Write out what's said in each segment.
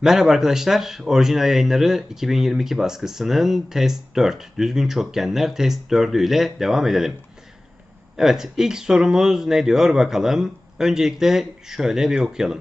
Merhaba arkadaşlar. Orijinal yayınları 2022 baskısının test 4, düzgün çokgenler test 4'ü ile devam edelim. Evet, ilk sorumuz ne diyor bakalım. Öncelikle şöyle bir okuyalım.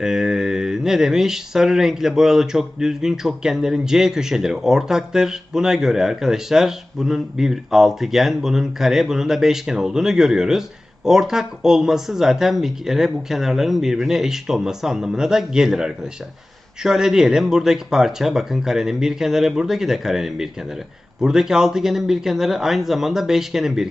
Ee, ne demiş? Sarı renkle boyalı çok düzgün çokgenlerin C köşeleri ortaktır. Buna göre arkadaşlar bunun bir altıgen, bunun kare, bunun da beşgen olduğunu görüyoruz. Ortak olması zaten bir kere bu kenarların birbirine eşit olması anlamına da gelir arkadaşlar. Şöyle diyelim buradaki parça bakın karenin bir kenarı buradaki de karenin bir kenarı. Buradaki altıgenin bir kenarı aynı zamanda beşgenin bir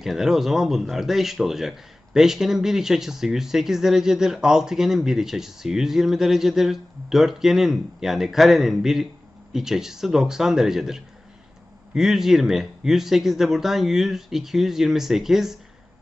kenarı o zaman bunlar da eşit olacak. Beşgenin bir iç açısı 108 derecedir. Altıgenin bir iç açısı 120 derecedir. Dörtgenin yani karenin bir iç açısı 90 derecedir. 120, 108 de buradan 100, 228,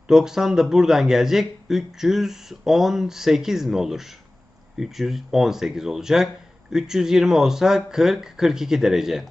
90 da buradan gelecek. 318 mi olur? 318 olacak. 320 olsa 40, 42 derece.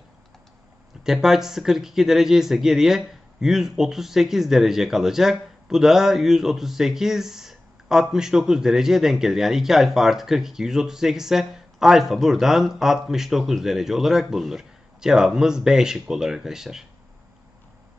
Tepe açısı 42 derece ise geriye 138 derece kalacak. Bu da 138 69 dereceye denk gelir. Yani 2 alfa artı 42 138 ise alfa buradan 69 derece olarak bulunur. Cevabımız B şıkkı olur arkadaşlar.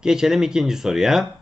Geçelim ikinci soruya.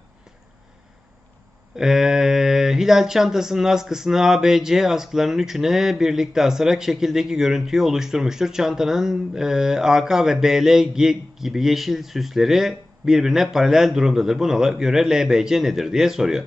Ee, Hilal çantasının askısını A, B, C askılarının üçüne birlikte asarak şekildeki görüntüyü oluşturmuştur. Çantanın e, AK ve BL gibi yeşil süsleri birbirine paralel durumdadır. Buna göre LBC nedir diye soruyor.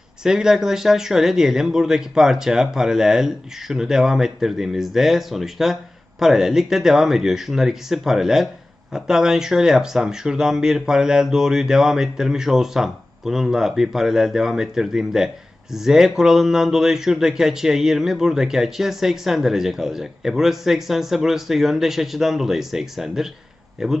Sevgili arkadaşlar şöyle diyelim. Buradaki parça paralel şunu devam ettirdiğimizde sonuçta paralellik de devam ediyor. Şunlar ikisi paralel. Hatta ben şöyle yapsam şuradan bir paralel doğruyu devam ettirmiş olsam bununla bir paralel devam ettirdiğimde Z kuralından dolayı şuradaki açıya 20, buradaki açıya 80 derece kalacak. E burası 80 ise burası da yöndeş açıdan dolayı 80'dir. E bu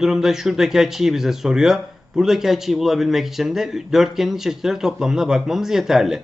durumda şuradaki açıyı bize soruyor. Buradaki açıyı bulabilmek için de dörtgenin iç açıları toplamına bakmamız yeterli.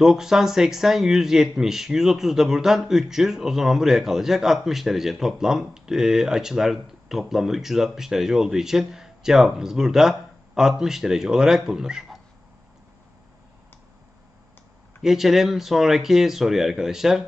90, 80, 170. 130 da buradan 300. O zaman buraya kalacak 60 derece toplam e, açılar toplamı 360 derece olduğu için cevabımız burada 60 derece olarak bulunur. Geçelim sonraki soruya arkadaşlar.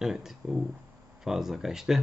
Evet. Fazla kaçtı.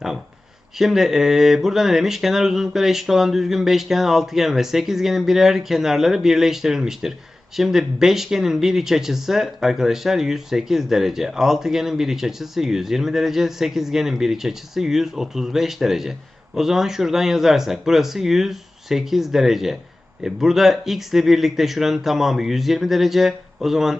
Tamam. Şimdi e, burada ne demiş? Kenar uzunlukları eşit olan düzgün beşgen, altıgen ve sekizgenin birer kenarları birleştirilmiştir. Şimdi beşgenin bir iç açısı arkadaşlar 108 derece. Altıgenin bir iç açısı 120 derece. Sekizgenin bir iç açısı 135 derece. O zaman şuradan yazarsak burası 108 derece. E, burada x ile birlikte şuranın tamamı 120 derece. O zaman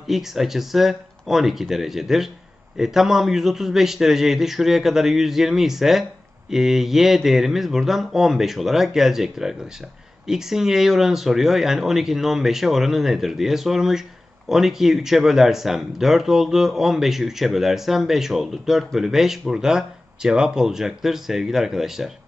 x açısı 12 derecedir. E, tamamı 135 dereceydi. Şuraya kadar 120 ise e, y değerimiz buradan 15 olarak gelecektir arkadaşlar. x'in y'ye oranı soruyor. Yani 12'nin 15'e oranı nedir diye sormuş. 12'yi 3'e bölersem 4 oldu. 15'i 3'e bölersem 5 oldu. 4 bölü 5 burada cevap olacaktır sevgili arkadaşlar.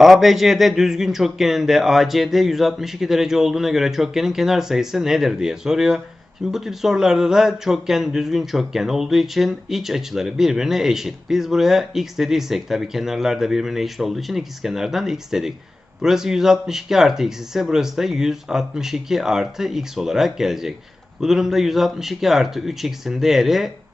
ABCD düzgün çokgeninde ACD 162 derece olduğuna göre çokgenin kenar sayısı nedir diye soruyor. Şimdi bu tip sorularda da çokgen düzgün çokgen olduğu için iç açıları birbirine eşit. Biz buraya x dediysek tabi kenarlar da birbirine eşit olduğu için ikiz kenardan x dedik. Burası 162 artı x ise burası da 162 artı x olarak gelecek. Bu durumda 162 artı 3x'in değeri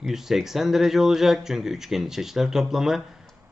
180 derece olacak. Çünkü üçgenin iç açıları toplamı.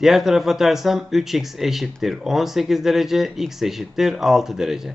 Diğer tarafa atarsam 3x eşittir 18 derece, x eşittir 6 derece.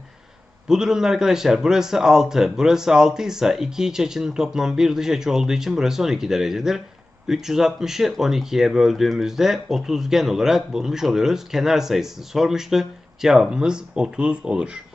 Bu durumda arkadaşlar burası 6, burası 6 ise iki iç açının toplamı bir dış açı olduğu için burası 12 derecedir. 360'ı 12'ye böldüğümüzde 30gen olarak bulmuş oluyoruz. Kenar sayısını sormuştu. Cevabımız 30 olur.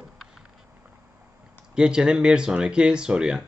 Geçelim bir sonraki soruya.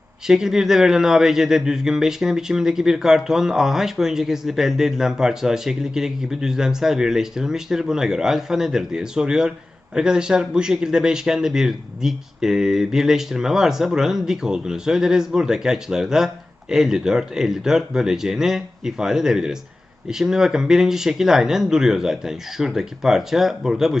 Şekil 1'de verilen ABC'de düzgün beşgeni biçimindeki bir karton AH boyunca kesilip elde edilen parçalar şekil 2'deki gibi düzlemsel birleştirilmiştir. Buna göre alfa nedir diye soruyor. Arkadaşlar bu şekilde beşgende bir dik e, birleştirme varsa buranın dik olduğunu söyleriz. Buradaki açıları da 54 54 böleceğini ifade edebiliriz. E şimdi bakın birinci şekil aynen duruyor zaten. Şuradaki parça burada bu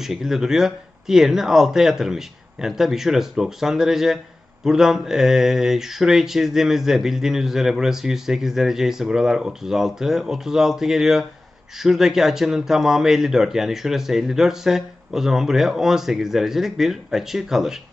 şekilde duruyor. Diğerini alta yatırmış. Yani tabii şurası 90 derece. Buradan e, şurayı çizdiğimizde bildiğiniz üzere burası 108 derece ise buralar 36. 36 geliyor. Şuradaki açının tamamı 54. Yani şurası 54 ise o zaman buraya 18 derecelik bir açı kalır.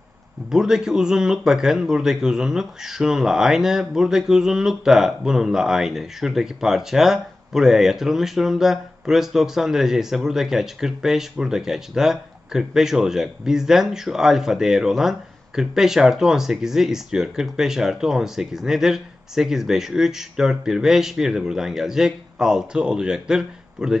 Buradaki uzunluk bakın buradaki uzunluk şununla aynı. Buradaki uzunluk da bununla aynı. Şuradaki parça buraya yatırılmış durumda. Burası 90 derece ise buradaki açı 45. Buradaki açı da 45 olacak. Bizden şu alfa değeri olan 45 artı 18'i istiyor. 45 artı 18 nedir? 8, 5, 3, 4, 1, 5. Bir de buradan gelecek. 6 olacaktır. Burada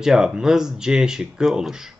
cevabımız C şıkkı olur.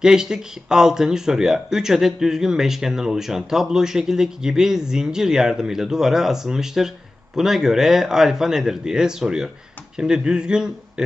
Geçtik 6. soruya. 3 adet düzgün beşgenden oluşan tablo şekildeki gibi zincir yardımıyla duvara asılmıştır. Buna göre alfa nedir diye soruyor. Şimdi düzgün e,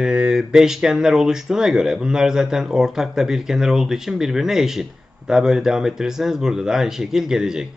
beşgenler oluştuğuna göre bunlar zaten ortakta bir kenar olduğu için birbirine eşit. Daha böyle devam ettirirseniz burada da aynı şekil gelecek.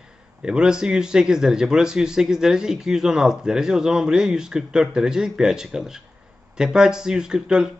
E, burası 108 derece, burası 108 derece, 216 derece. O zaman buraya 144 derecelik bir açı kalır. Tepe açısı 144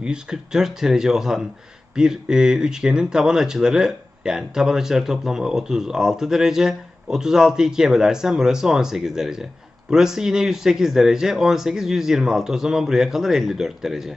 144 derece olan bir e, üçgenin taban açıları yani taban açıları toplamı 36 derece. 36'yı 2'ye bölersen burası 18 derece. Burası yine 108 derece. 18 126. O zaman buraya kalır 54 derece.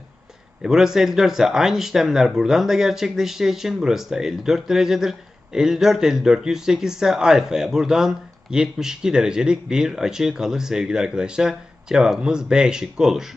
E burası 54 ise aynı işlemler buradan da gerçekleşeceği için burası da 54 derecedir. 54 54 108 ise alfaya buradan 72 derecelik bir açı kalır sevgili arkadaşlar. Cevabımız B şıkkı olur.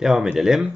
Devam edelim.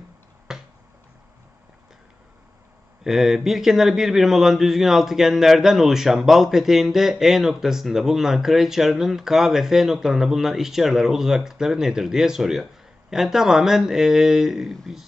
Ee, bir kenarı bir birim olan düzgün altıgenlerden oluşan bal peteğinde E noktasında bulunan kraliçe arının K ve F noktalarında bulunan işçi araları uzaklıkları nedir diye soruyor. Yani tamamen e,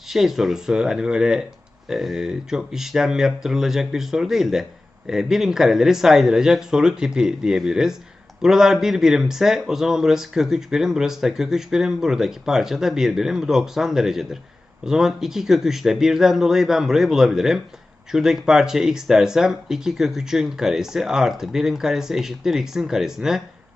şey sorusu hani böyle e, çok işlem yaptırılacak bir soru değil de e, birim kareleri saydıracak soru tipi diyebiliriz. Buralar bir birimse o zaman burası kök 3 birim, burası da kök 3 birim, buradaki parça da 1 birim. Bu 90 derecedir. O zaman 2 kök 3 ile 1'den dolayı ben burayı bulabilirim. Şuradaki parçaya x dersem 2 kök 3'ün karesi artı 1'in karesi eşittir x'in karesine.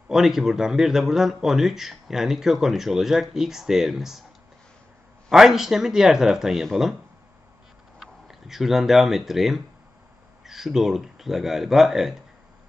12 buradan 1 de buradan 13 yani kök 13 olacak x değerimiz. Aynı işlemi diğer taraftan yapalım. Şuradan devam ettireyim. Şu doğrultuda galiba. Evet.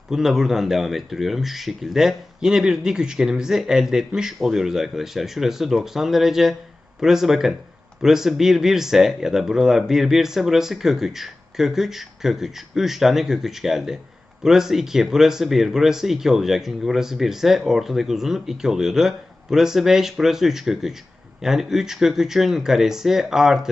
Bunu da buradan devam ettiriyorum şu şekilde. Yine bir dik üçgenimizi elde etmiş oluyoruz arkadaşlar. Şurası 90 derece. Burası bakın. Burası 1 1 ise ya da buralar 1 1 ise burası kök 3. Kök 3, kök 3. 3 tane kök 3 geldi. Burası 2, burası 1, burası 2 olacak. Çünkü burası 1 ise ortadaki uzunluk 2 oluyordu. Burası 5, burası 3 kök 3. Yani 3 kök 3'ün karesi artı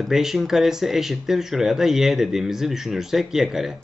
5'in karesi eşittir. Şuraya da y dediğimizi düşünürsek y kare.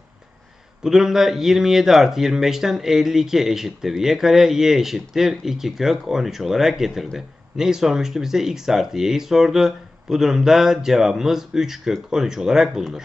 Bu durumda 27 artı 25'ten 52 eşittir y kare. y eşittir 2 kök 13 olarak getirdi. Neyi sormuştu bize? x artı y'yi sordu. Bu durumda cevabımız 3 kök 13 olarak bulunur.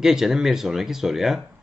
Geçelim bir sonraki soruya.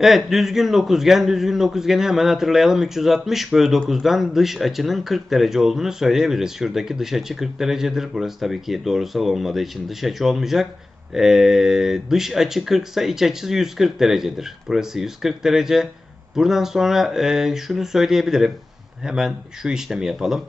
Evet düzgün dokuzgen. Düzgün dokuzgeni hemen hatırlayalım. 360 bölü 9'dan dış açının 40 derece olduğunu söyleyebiliriz. Şuradaki dış açı 40 derecedir. Burası tabii ki doğrusal olmadığı için dış açı olmayacak. Ee, dış açı 40 ise iç açı 140 derecedir. Burası 140 derece. Buradan sonra e, şunu söyleyebilirim. Hemen şu işlemi yapalım.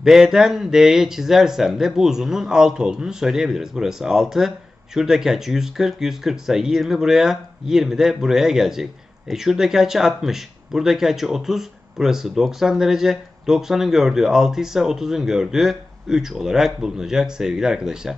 B'den D'ye çizersem de bu uzunluğun 6 olduğunu söyleyebiliriz. Burası 6. Şuradaki açı 140. 140 ise 20 buraya. 20 de buraya gelecek. E şuradaki açı 60. Buradaki açı 30. Burası 90 derece. 90'ın gördüğü 6 ise 30'un gördüğü 3 olarak bulunacak sevgili arkadaşlar.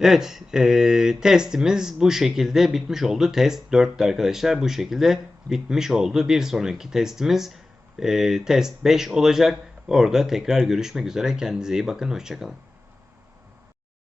Evet e, testimiz bu şekilde bitmiş oldu. Test 4'te arkadaşlar bu şekilde bitmiş oldu. Bir sonraki testimiz e, test 5 olacak. Orada tekrar görüşmek üzere. Kendinize iyi bakın. Hoşçakalın.